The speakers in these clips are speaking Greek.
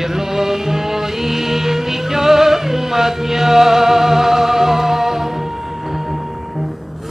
γελό μου η δικιά σου ματιά.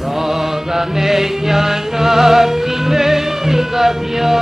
Λόγανε για να ψημές την καρδιά.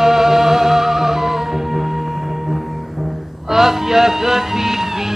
Άπια χατήτη,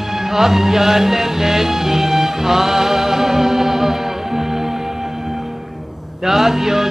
άπια λελέτη, α. Τα δυο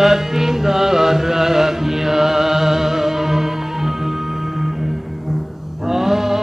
venga tinga la rabbia ah,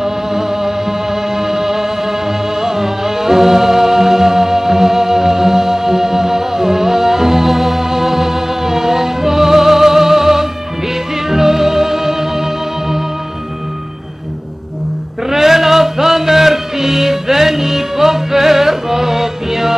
Trena sa merti veni po ferrovia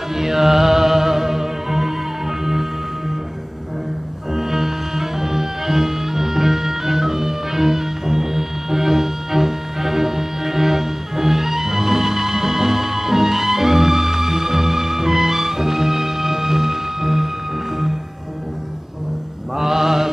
bahagia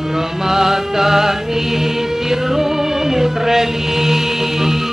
Magromata ni sirumut reli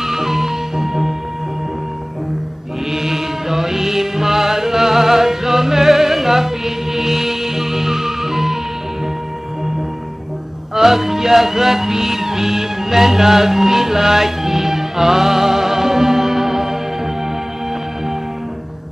Αχ, για χατύπη με ένα φυλάκι αχ,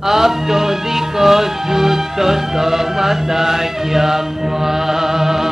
Απ' το δικό σου το στοματάκι αμά.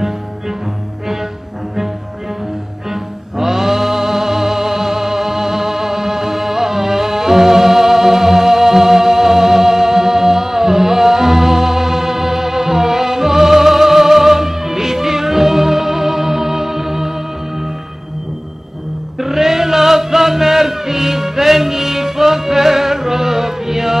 Μ' έρθει, δεν υποφέρω πια.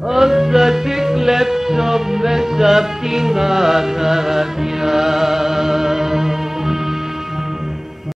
Ας θα σε κλέψω μέσα απ' την αραβιά.